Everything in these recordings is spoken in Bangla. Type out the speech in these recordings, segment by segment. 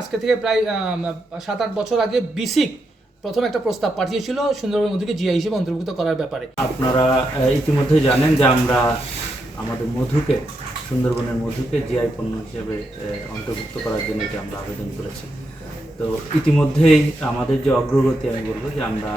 আজকে থেকে প্রায় সাত আট বছর আগে বিসিক প্রথম একটা প্রস্তাব পাঠিয়েছিল সুন্দরবন মধুকে জিআই হিসেবে অন্তর্ভুক্ত করার ব্যাপারে। আপনারা ইতিমধ্যে জানেন যে আমরা আমাদের মধুকে, সুন্দরবনের মধুকে জিআই পণ্য হিসেবে অন্তর্ভুক্ত করার জন্য যে আমরা আবেদন করেছি। তো ইতিমধ্যেই আমাদের যে অগ্রগতি, আমি বলব যে আমরা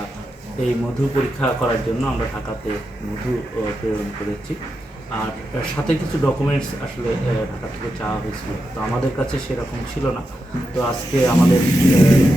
এই মধু পরীক্ষা করার জন্য আমরা ঢাকাতে মধু প্রেরণ করেছি। আর সাথে কিছু ডকুমেন্টস আসলে ঢাকা থেকে চাওয়া হয়েছিল। তো আমাদের কাছে সেরকম ছিল না। তো আজকে আমাদের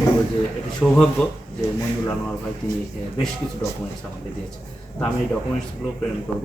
বলব যে এটি সৌভাগ্য যে মঞ্জুল আনোয়ার ভাই তিনি বেশ কিছু ডকুমেন্টস আমাকে দিয়েছে তো আমি এই ডকুমেন্টসগুলো প্রেরণ করব।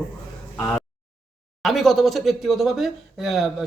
আর আমি গত বছর ব্যক্তিগতভাবে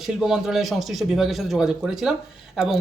শিল্প মন্ত্রণালয়ের সংশ্লিষ্ট বিভাগের সাথে যোগাযোগ করেছিলাম এবং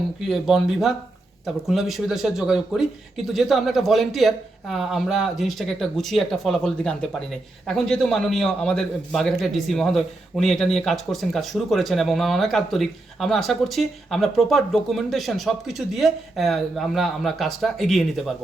বন বিভাগ তারপর খুলনা বিশ্ববিদ্যালয়ের সাথে যোগাযোগ করি। কিন্তু যেহেতু আমরা একটা ভলেন্টিয়ার আমরা জিনিসটাকে একটা গুছিয়ে একটা ফলাফলের দিকে আনতে পারি নাই। এখন যেহেতু মাননীয় আমাদের বাগেরহাটের ডিসি মহোদয়, উনি এটা নিয়ে কাজ করছেন, কাজ শুরু করেছেন এবং ওনারা অনেক আন্তরিক আমরা আশা করছি আমরা প্রপার ডকুমেন্টেশন সব কিছু দিয়ে আমরা আমরা কাজটা এগিয়ে নিতে পারব।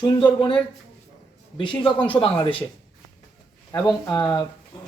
সুন্দরবনের বেশিরভাগ অংশ বাংলাদেশে এবং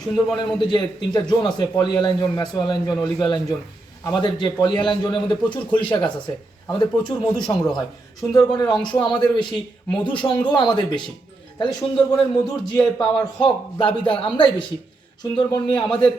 সুন্দরবনের মধ্যে যে তিনটা জোন আছে, polyhaline zone, mesohaline zone, oligohaline zone আমাদের যে পলি অ্যালাইন জোনের মধ্যে প্রচুর খলিশা গাছ আছে, আমাদের প্রচুর মধু সংগ্রহ হয়। সুন্দরবনের অংশ আমাদের বেশি, মধু সংগ্রহ আমাদের বেশি। তাহলে সুন্দরবনের মধুর জিআই পাওয়ার হক, দাবিদার আমরাই বেশি। সুন্দরবন নিয়ে আমাদের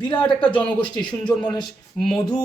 বিরাট একটা জনগোষ্ঠী সুন্দরবনের মধু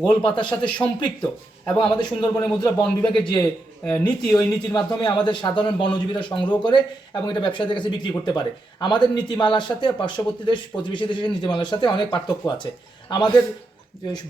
গোলপাতার সাথে সম্পৃক্ত এবং আমাদের সুন্দরবনের মধুরা বন বিভাগের যে নীতি, ওই নীতির মাধ্যমে আমাদের সাধারণ বনজীবীরা সংগ্রহ করে এবং এটা ব্যবসায়ীদের কাছে বিক্রি করতে পারে। আমাদের নীতিমালার সাথে পার্শ্ববর্তী দেশ, প্রতিবেশী দেশের নীতিমালার সাথে অনেক পার্থক্য আছে। আমাদের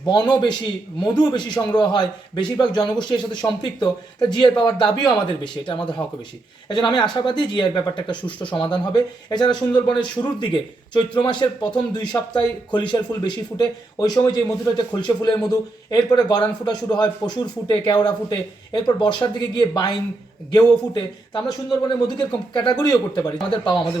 বনও বেশি, মধুও বেশি সংগ্রহ হয়, বেশিরভাগ জনগোষ্ঠীর সাথে সম্পৃক্ত, তা জিআই পাওয়ার দাবিও আমাদের বেশি, এটা আমাদের হকও বেশি। এজন্য আমি আশাবাদী জিআই ব্যাপারটা একটা সুষ্ঠু সমাধান হবে। এছাড়া সুন্দরবনের শুরুর দিকে, চৈত্র মাসের প্রথম দুই সপ্তাহে খলিশার ফুল বেশি ফুটে, ওই সময় যে মধুটা হচ্ছে খলিশা ফুলের মধু, এরপরে গরান ফুটা শুরু হয়, পশুর ফুটে, কেওড়া ফুটে, এরপর বর্ষার দিকে গিয়ে বাইন গেও ফুটে, তা আমরা সুন্দরবনের মধুকে ক্যাটাগরিও করতে পারি। আমাদের পাওয়া আমাদের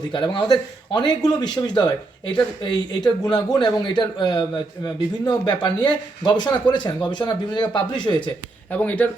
অধিকার এবং আমাদের অনেকগুলো বিশ্ববিদ্যালয়, এইটার, এই, এইটার গুণাগুণ এবং এটার বিভিন্ন ব্যাপার নিয়ে গবেষণা করেছেন, গবেষণা বিভিন্ন জায়গায় পাবলিশ হয়েছে এবং এটার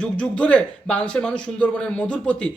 যুগ যুগ ধরে বাংলাদেশের মানুষ সুন্দরবনের মধুর প্রতি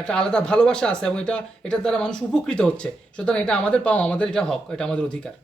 একটা আলাদা ভালোবাসা আছে এবং এটা, এটার দ্বারা মানুষ উপকৃত হচ্ছে। সুতরাং এটা আমাদের পাওয়া, আমাদের এটা হক, এটা আমাদের অধিকার।